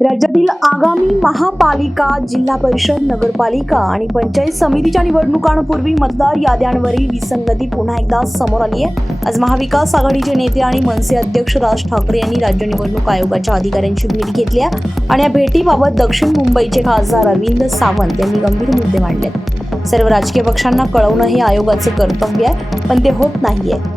राज्यातील आगामी महापालिका जिल्हा परिषद नगरपालिका आणि पंचायत समितीच्या निवडणुकांपूर्वी मतदार याद्यांवरील विसंगती पुन्हा एकदा समोर आली आहे. आज महाविकास आघाडीचे नेते आणि मनसे अध्यक्ष राज ठाकरे यांनी राज्य निवडणूक आयोगाच्या अधिकाऱ्यांची भेट घेतली आहे आणि या भेटीबाबत दक्षिण मुंबईचे खासदार अरविंद सावंत यांनी गंभीर मुद्दे मांडले सर्व राजकीय पक्षांना कळवणं हे आयोगाचे कर्तव्य आहे पण ते होत नाहीये.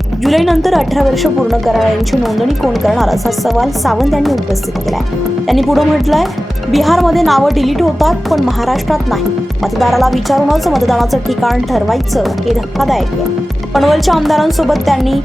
जुलैनंतर अठरा वर्ष पूर्ण करणाऱ्यांची नोंदणी कोण करणार असा सवाल सावंत यांनी उपस्थित केलाय. त्यांनी पुढे म्हटलंय बिहारमध्ये नावं डिलीट होतात पण महाराष्ट्रात नाही. मतदाराला विचारूनच मतदानाचं ठिकाण ठरवायचं हे धक्कादायक आहे. पनवलच्या आमदारांसोबत त्यांनी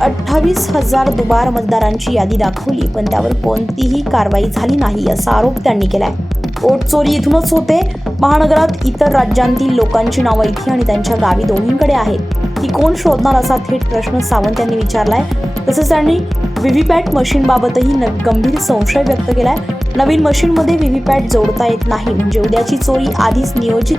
अठ्ठावीस हजार दुबार मतदारांची यादी दाखवली पण त्यावर कोणतीही कारवाई झाली नाही असा आरोप त्यांनी केलाय. वोट चोरी इथूनच होते. महानगरात इतर राज्यांतील लोकांची नावं इथे आणि त्यांच्या गावी दोन्हीकडे आहेत. ती कोण शोधणार असा थेट प्रश्न सावंत यांनी विचारलाय. तसंच त्यांनी व्हीव्हीपॅट मशीनबाबतही न गंभीर संशय व्यक्त केलाय. नवीन मशीनमध्ये व्हीव्हीपॅट जोडता येत नाही. म्हणजे उद्याची चोरी आधीच नियोजित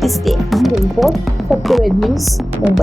दिसते. Report Satyaved news Mumbai.